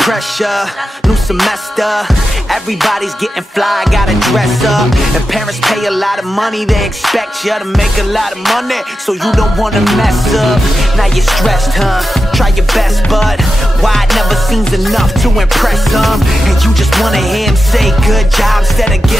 pressure. New semester, everybody's getting fly, gotta dress up. And parents pay a lot of money, they expect you to make a lot of money, so you don't wanna mess up. Now you're stressed, huh? Try your best, but why it never seems enough to impress them? And you just wanna hear him say good job instead of get a good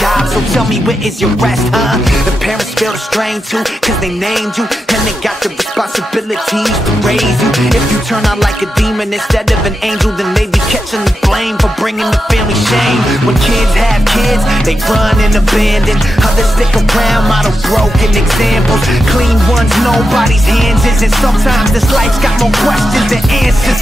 job. So tell me, where is your rest, huh? The parents feel the strain too, cause they named you, and they got the responsibilities to raise you. If you turn out like a demon instead of an angel, then they be catching the blame for bringing the family shame. When kids have kids, they run and abandon. Others stick around, model broken examples. Clean ones, nobody's hands is. And sometimes this life's got more questions than answers.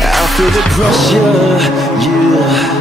I feel the pressure, yeah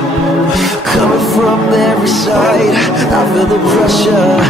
Coming from every side I feel the pressure,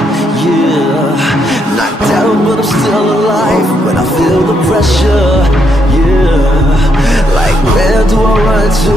yeah Knocked down but I'm still alive When I feel the pressure, yeah Like where do I run to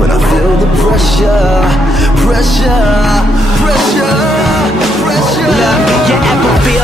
When I feel the pressure Pressure, pressure,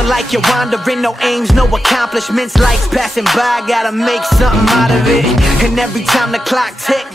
like you're wandering, no aims, no accomplishments, lights passing by, gotta make something out of it. And every time the clock tick,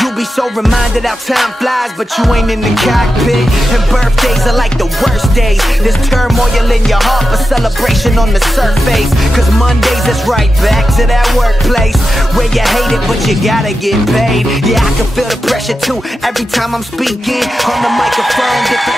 You'll be so reminded how time flies, but you ain't in the cockpit. And birthdays are like the worst days. There's turmoil in your heart, but celebration on the surface. Cause Mondays it's right back to that workplace where you hate it, but you gotta get paid. Yeah, I can feel the pressure too every time I'm speaking on the microphone. Different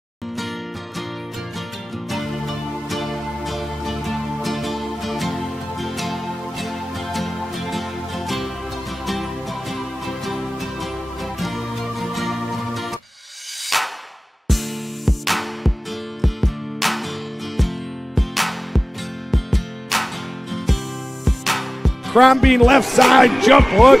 Krombeen left side jump hook.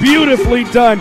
Beautifully done.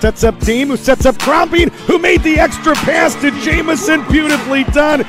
Sets up Deem, who sets up Krombeen, who made the extra pass to Jamison. Beautifully done.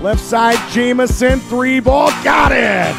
Left side, Jamison, three ball, got it.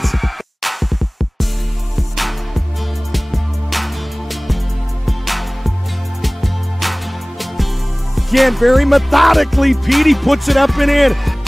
Again, very methodically, Petey puts it up and in.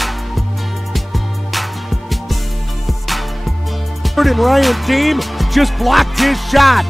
And Ryan Deem just blocked his shot.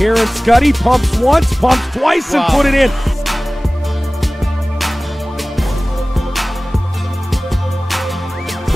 Aaron Scuddy pumps once, pumps twice, and put it in.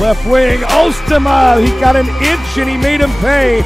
Left wing, Ostema. He got an inch and he made him pay.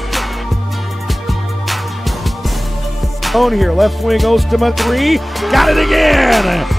On here, left wing, Ostema three. Got it again.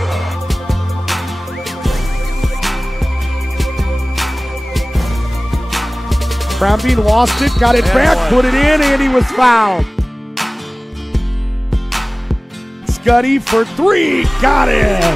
Krombeen lost it, got it And back, one. put it in, and he was fouled. Scuddy for three, got it.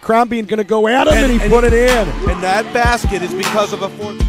Krombeen gonna go at him, and, And- he and put it in. And that basket is because of a fourth.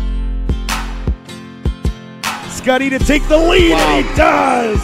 Scuddy to take the lead, and he does.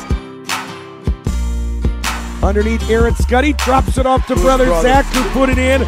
Underneath Aaron Scuddy, drops it off to brother brother? Zach, who put it in.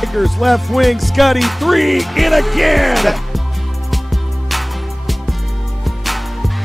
Tigers left wing, Scuddy, three, in again.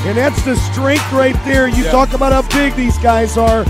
And that's the strength right there. You Yeah. talk about how big these guys are.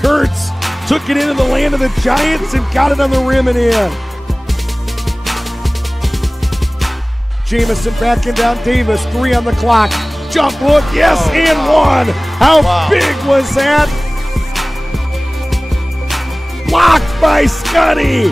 Kurtz took it into the land of the Giants and got it on the rim and in. Jamison backing down Davis, three on the clock. Jump look, yes, Oh, and wow. one. How Wow. big was that? Blocked by Scotty!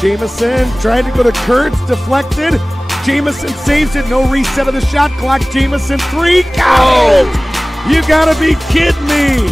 Jamison trying to go to Kurtz, deflected. Jamison saves it, no reset of the shot clock. Jamison three, got Oh. You gotta be kidding me!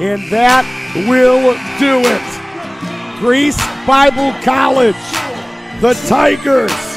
And that will do it. Grace Bible College, the Tigers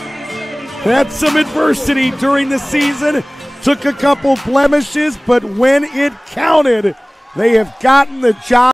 had some adversity during the season, took a couple blemishes, but when it counted, they have gotten the job.